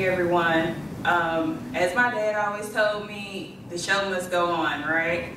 morning, everyone. Um, as my dad always told me, the show must go on, right?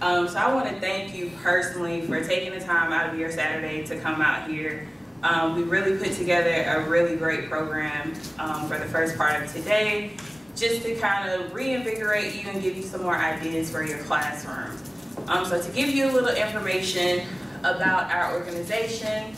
Um, so I want to thank you personally for taking the time out of your Saturday to come out here. Um, we really put together a really great program um, for the first part of today, just to kind of reinvigorate you and give you some more ideas for your classroom. Um, so to give you a little information about our organization,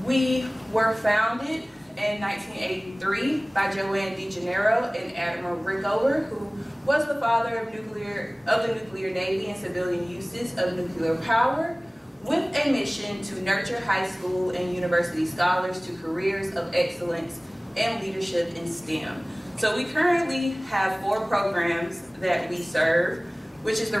we were founded in 1983 by Joann DiGennaro and Admiral Rickover, who was the father of nuclear of the nuclear navy and civilian uses of nuclear power, with a mission to nurture high school and university scholars to careers of excellence and leadership in STEM. So we currently have four programs that we serve, which is the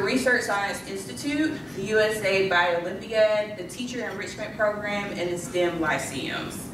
Research Science Institute, the USA Biolympiad, the Teacher Enrichment Program, and the STEM Lyceums.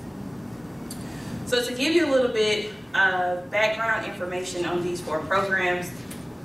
So to give you a little bit of background information on these four programs,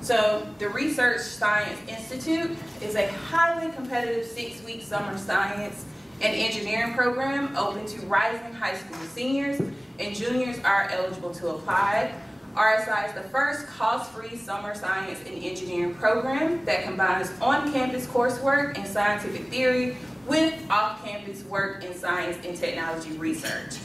so the Research Science Institute is a highly competitive six-week summer science and engineering program open to rising high school seniors and juniors are eligible to apply. RSI is the first cost-free summer science and engineering program that combines on-campus coursework and scientific theory with off-campus work in science and technology research.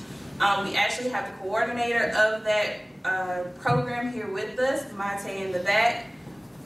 Um, we actually have the coordinator of that uh, program here with us, Mate in the back.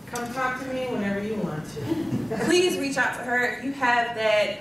Come talk to me whenever you want to. Please reach out to her. If you have that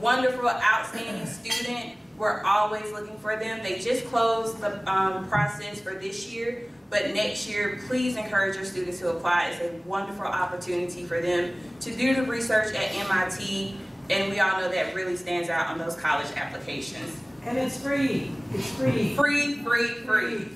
wonderful, outstanding student, we're always looking for them. They just closed the um, process for this year, but next year, please encourage your students to apply. It's a wonderful opportunity for them to do the research at MIT, and we all know that really stands out on those college applications. And it's free. It's free. Free, free, free.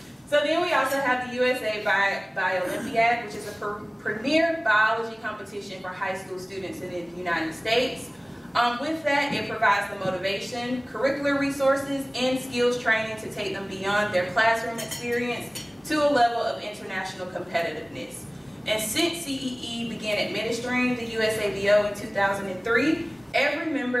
So then we also have the USA Bi Biolympiad, which is a premier biology competition for high school students in the United States. Um, with that, it provides the motivation, curricular resources, and skills training to take them beyond their classroom experience to a level of international competitiveness. And since CEE began administering the USABO in 2003, Every member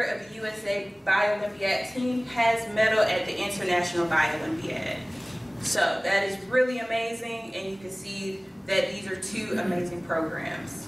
of the USA Biolympiad team has medal at the International Biolympiad. So that is really amazing, and you can see that these are two amazing programs.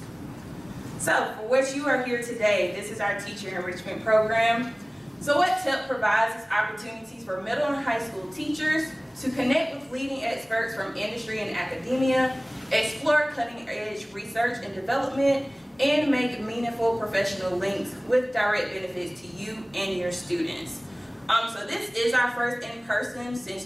So for what you are here today, this is our teacher enrichment program. So what TEP provides is opportunities for middle and high school teachers to connect with leading experts from industry and academia, explore cutting edge research and development, and make meaningful professional links with direct benefits to you and your students. Um, so this is our first in-person since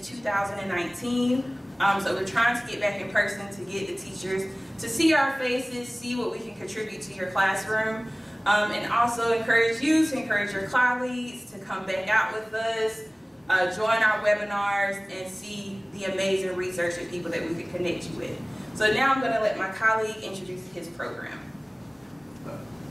2019. Um, so we're trying to get back in person to get the teachers to see our faces, see what we can contribute to your classroom, um, and also encourage you to encourage your colleagues to come back out with us, uh, join our webinars, and see the amazing research and people that we can connect you with. So now I'm going to let my colleague introduce his program.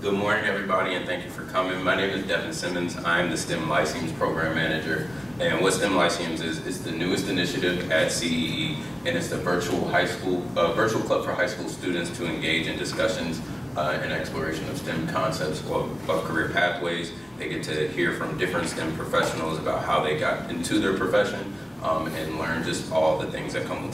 Good morning, everybody, and thank you for coming. My name is Devin Simmons. I'm the STEM Lyceums Program Manager. And what STEM Lyceums is, is the newest initiative at CEE, and it's the virtual high school, uh, virtual club for high school students to engage in discussions uh, and exploration of STEM concepts of, of career pathways. They get to hear from different STEM professionals about how they got into their profession um, and learn just all the things that come with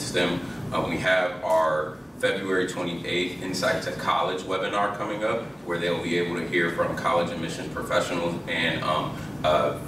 STEM. Uh, we have our February 28th Insight to College webinar coming up where they'll be able to hear from college admission professionals and um,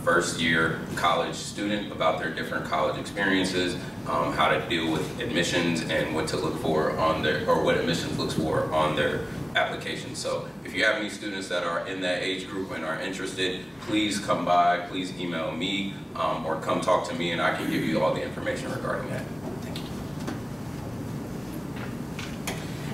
first year college student about their different college experiences, um, how to deal with admissions and what to look for on their, or what admissions looks for on their application. So if you have any students that are in that age group and are interested, please come by, please email me um, or come talk to me and I can give you all the information regarding that. And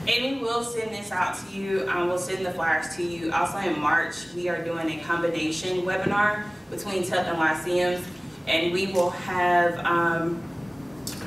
we will send this out to you. Um, we'll send the flyers to you. Also in March, we are doing a combination webinar between TEP and Lyceums. And we will have um,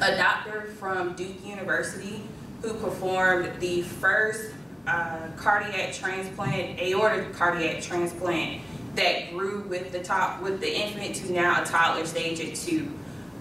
a doctor from Duke University who performed the first uh, cardiac transplant, aortic cardiac transplant that grew with the top with the infant to now a toddler stage at two.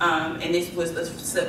Um, and this was the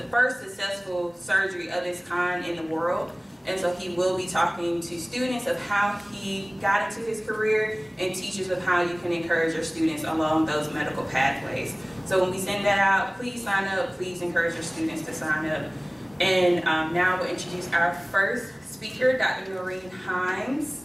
first successful surgery of its kind in the world. And so he will be talking to students of how he got into his career and teachers of how you can encourage your students along those medical pathways. So when we send that out, please sign up. Please encourage your students to sign up. And um, now we'll introduce our first speaker, Dr. Noreen Hines.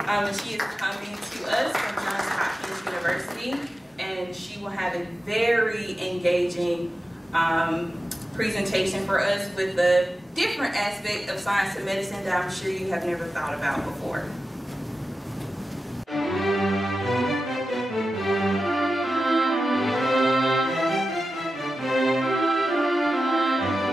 Um, she is coming to us from Johns Hopkins University, and she will have a very engaging um, presentation for us with a different aspect of science and medicine that I'm sure you have never thought about before.